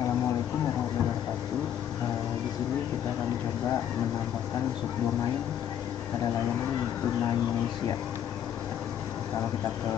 Assalamualaikum warahmatullahi wabarakatuh. Eh, di sini kita akan coba menambahkan subdomain pada layanan domain manusia. Kalau kita ke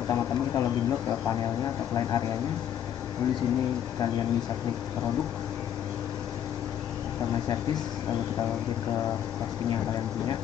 pertama-tama kita login dulu ke panelnya atau client areanya. Lalu di sini kalian bisa klik produk atau my service lalu kita login ke posting yang kalian punya.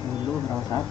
dulu beberapa saat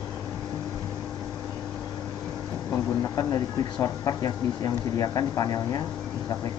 menggunakan dari quick shortcut yang, yang disediakan di panelnya bisa klik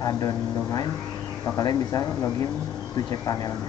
add-on domain atau kalian bisa login to check panelnya.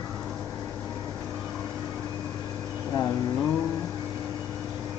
Lalu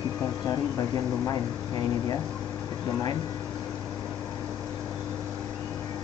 kita cari bagian domain. Yang ini dia klik domain.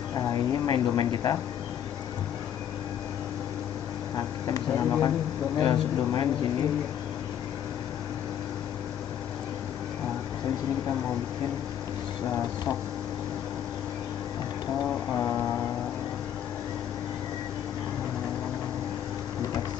Nah ini main domain kita. Nah kita bisa namakan uh, subdomain di sini nah di sini kita mau bikin uh, shop atau uh, gas.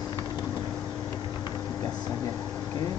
Gas saja oke. Okay.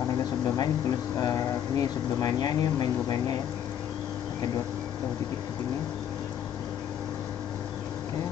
karena ada subdomain tulis uh, ini subdomainnya ini main domainnya ya. Pakai dot titik sini oke okay.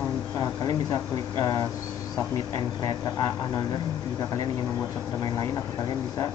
oh, uh, kalian bisa klik uh, submit and create uh, another. Jika kalian ingin membuat subdomain lain atau kalian bisa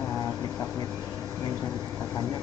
uh, klik submit. Ini bisa dikatakannya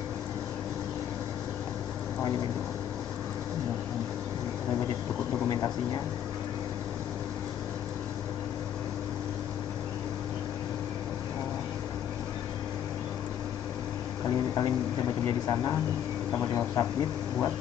oh ini itu kita baca dokumentasinya. Kalian kalian bisa baca di sana. Kita mau jawab submit buat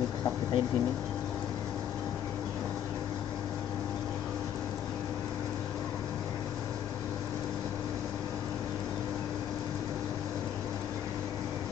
kita klik submit aja di sini.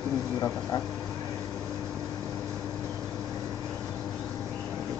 Ini beberapa saat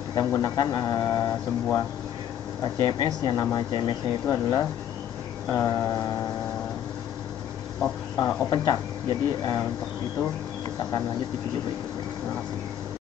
kita menggunakan uh, sebuah uh, CMS yang nama CMS nya itu adalah uh, op, uh, open chat jadi uh, untuk itu kita akan lanjut di video berikutnya. Terima kasih